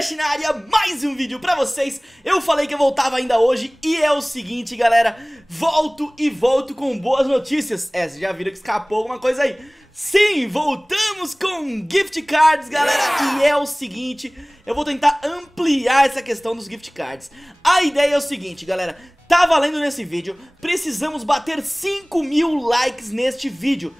Clash na área, mais um vídeo pra vocês. Eu falei que eu voltava ainda hoje e é o seguinte galera. Volto e volto com boas notícias. É, vocês já viram que escapou alguma coisa aí. Sim, voltamos com gift cards galera. E é o seguinte, eu vou tentar ampliar essa questão dos gift cards. A ideia é o seguinte galera. Tá valendo nesse vídeo, precisamos bater 5 mil likes neste vídeo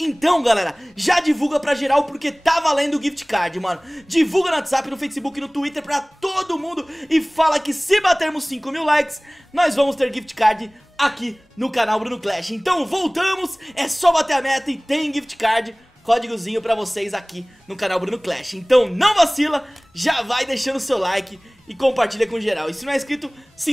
então, galera, já divulga pra geral porque tá valendo o gift card, mano. Divulga no WhatsApp, no Facebook, no Twitter pra todo mundo e fala que se batermos 5 mil likes, nós vamos ter gift card aqui no canal Bruno Clash. Então, voltamos, é só bater a meta e tem gift card, códigozinho pra vocês aqui no canal Bruno Clash. Então, não vacila, já vai deixando seu like e compartilha com geral. E se não é inscrito, se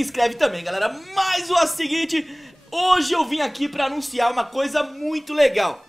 inscreve também, galera. Mas o seguinte, hoje eu vim aqui pra anunciar uma coisa muito legal.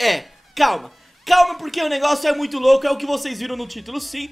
É, calma, calma porque o negócio é muito louco, é o que vocês viram no título sim.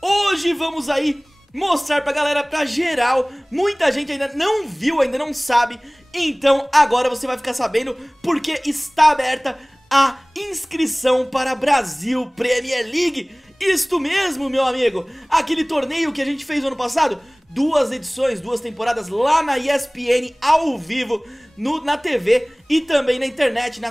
Hoje vamos aí mostrar pra galera, pra geral. Muita gente ainda não viu, ainda não sabe. Então agora você vai ficar sabendo porque está aberta a inscrição para Brasil Premier League Isto mesmo, meu amigo Aquele torneio que a gente fez no ano passado Duas edições, duas temporadas lá na ESPN ao vivo no, na TV e também na internet, na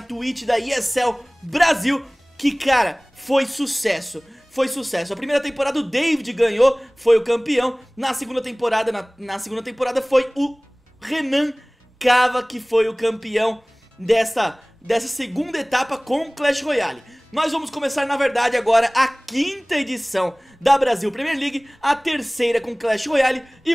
Twitch da ESL Brasil, que, cara, foi sucesso. Foi sucesso. A primeira temporada o David ganhou, foi o campeão. Na segunda temporada, na, na segunda temporada foi o Renan Cava que foi o campeão dessa, dessa segunda etapa com Clash Royale. Nós vamos começar, na verdade, agora a quinta edição da Brasil Premier League, a terceira com Clash Royale, e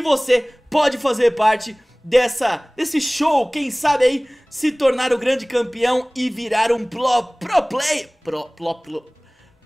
você pode fazer parte dessa, desse show, quem sabe aí se tornar o grande campeão e virar um pro, pro player, pro, pro, pro,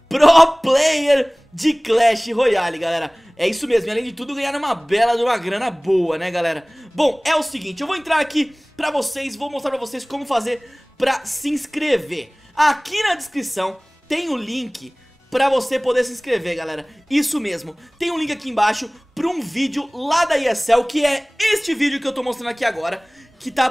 pro player de Clash Royale, galera. É isso mesmo, e além de tudo ganhar uma bela de uma grana boa, né, galera? Bom, é o seguinte, eu vou entrar aqui pra vocês, vou mostrar pra vocês como fazer pra se inscrever. Aqui na descrição tem o link pra você poder se inscrever, galera. Isso mesmo, tem um link aqui embaixo pra um vídeo lá da ESL, que é este vídeo que eu tô mostrando aqui agora, que tá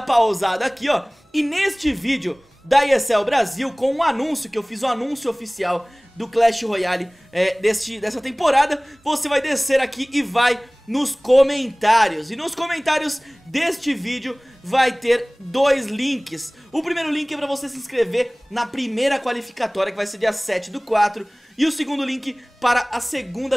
pausado aqui, ó. E neste vídeo da ESL Brasil, com um anúncio, que eu fiz um anúncio oficial do Clash Royale é, deste, dessa temporada, você vai descer aqui e vai nos comentários. E nos comentários deste vídeo vai ter dois links. O primeiro link é para você se inscrever na primeira qualificatória, que vai ser dia 7 do 4. E o segundo link para a segunda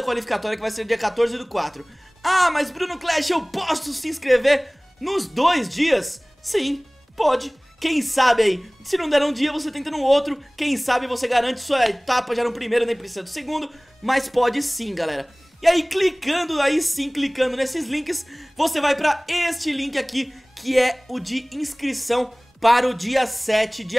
qualificatória, que vai ser dia 14 do 4. Ah, mas Bruno Clash, eu posso se inscrever nos dois dias? Sim, pode. Quem sabe aí, se não der um dia, você tenta no outro. Quem sabe você garante sua etapa já no primeiro, nem precisa do segundo. Mas pode sim, galera. E aí, clicando, aí sim, clicando nesses links, você vai para este link aqui, que é o de inscrição para o dia 7 de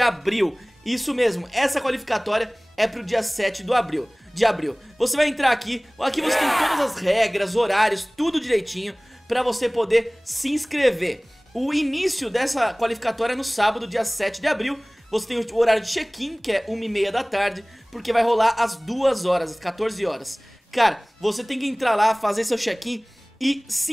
abril. Isso mesmo, essa qualificatória é pro dia 7 do abril, de abril. Você vai entrar aqui, aqui você tem todas as regras, horários, tudo direitinho para você poder se inscrever. O início dessa qualificatória é no sábado, dia 7 de abril. Você tem o horário de check-in, que é 1h30 da tarde, porque vai rolar às 2 horas, às 14 horas. Cara, você tem que entrar lá, fazer seu check-in e se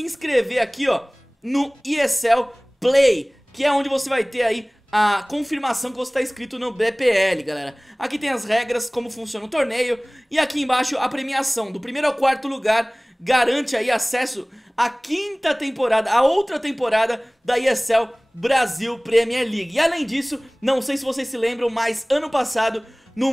inscrever aqui, ó, no ESL Play, que é onde você vai ter aí a confirmação que você está inscrito no BPL, galera. Aqui tem as regras, como funciona o torneio e aqui embaixo a premiação do primeiro ao quarto lugar garante aí acesso à quinta temporada, a outra temporada da ESL Brasil Premier League. E além disso, não sei se vocês se lembram, mas ano passado no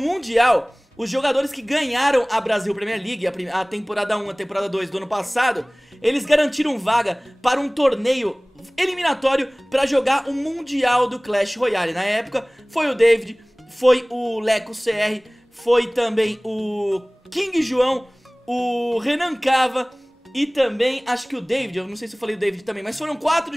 Mundial os jogadores que ganharam a Brasil Premier League, a, temporada 1, a temporada 2 do ano passado, eles garantiram vaga para um torneio eliminatório para jogar o Mundial do Clash Royale. Na época foi o David, foi o Leco CR, foi também o King João, o Renan Cava e também, acho que o David, eu não sei se eu falei o David também, mas foram quatro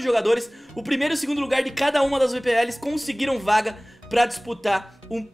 jogadores, o primeiro e o segundo lugar de cada uma das VPLs conseguiram vaga para disputar um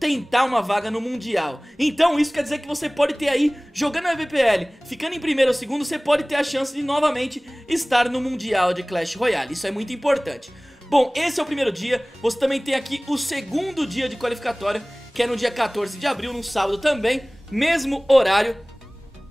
tentar uma vaga no Mundial. Então isso quer dizer que você pode ter aí, jogando na VPL, ficando em primeiro ou segundo, você pode ter a chance de novamente estar no Mundial de Clash Royale. Isso é muito importante. Bom, esse é o primeiro dia, você também tem aqui o segundo dia de qualificatória, que é no dia 14 de abril, no sábado também, mesmo horário.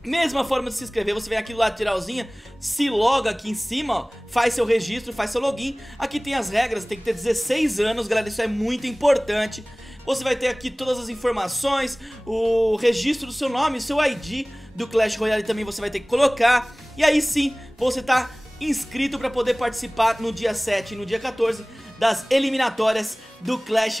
Mesma forma de se inscrever, você vem aqui do lateralzinho, se loga aqui em cima, ó, faz seu registro, faz seu login. Aqui tem as regras, tem que ter 16 anos, galera, isso é muito importante. Você vai ter aqui todas as informações, o registro do seu nome, seu ID do Clash Royale também você vai ter que colocar. E aí sim, você tá inscrito para poder participar no dia 7 e no dia 14 das eliminatórias do Clash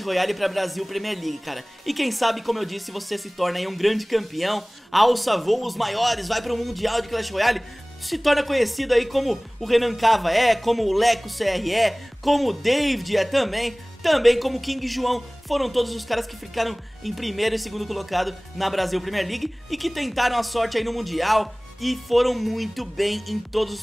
Royale para Brasil Premier League, cara. E quem sabe, como eu disse, você se torna aí um grande campeão, alça voos maiores, vai para o Mundial de Clash Royale, se torna conhecido aí como o Renan Cava é, como o Leco CR é, como o David é também, também como o King João, foram todos os caras que ficaram em primeiro e segundo colocado na Brasil Premier League e que tentaram a sorte aí no Mundial, e foram muito bem em todos os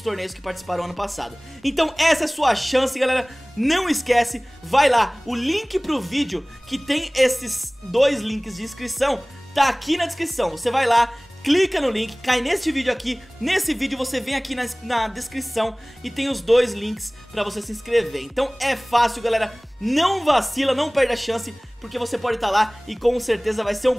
torneios que participaram ano passado. Então essa é a sua chance, galera. Não esquece, vai lá, o link pro vídeo que tem esses dois links de inscrição tá aqui na descrição. Você vai lá, clica no link, cai nesse vídeo aqui, nesse vídeo você vem aqui na, na descrição e tem os dois links pra você se inscrever. Então é fácil, galera, não vacila, não perde a chance, porque você pode estar tá lá e com certeza vai ser um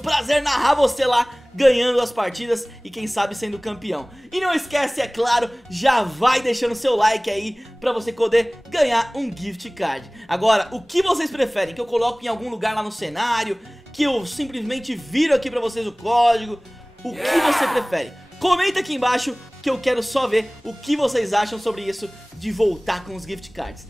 prazer narrar você lá, ganhando as partidas e quem sabe sendo campeão. E não esquece, é claro, já vai deixando seu like aí pra você poder ganhar um gift card. Agora, o que vocês preferem? Que eu coloque em algum lugar lá no cenário? Que eu simplesmente viro aqui pra vocês o código? O que você prefere? Comenta aqui embaixo que eu quero só ver o que vocês acham sobre isso de voltar com os gift cards.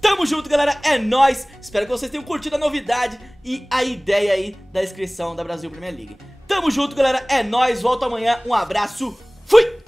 Tamo junto, galera, é nóis! Espero que vocês tenham curtido a novidade e a ideia aí da inscrição da Brasil Premier League. Tamo junto, galera, é nóis, volto amanhã, um abraço, fui!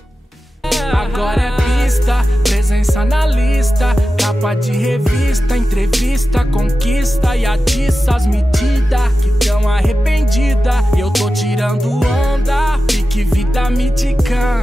Agora é pista, presença na lista Capa de revista, entrevista, conquista E atiça as medidas que tão arrependida. Eu tô tirando onda, pique vida mítica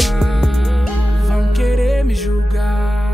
Vão querer me julgar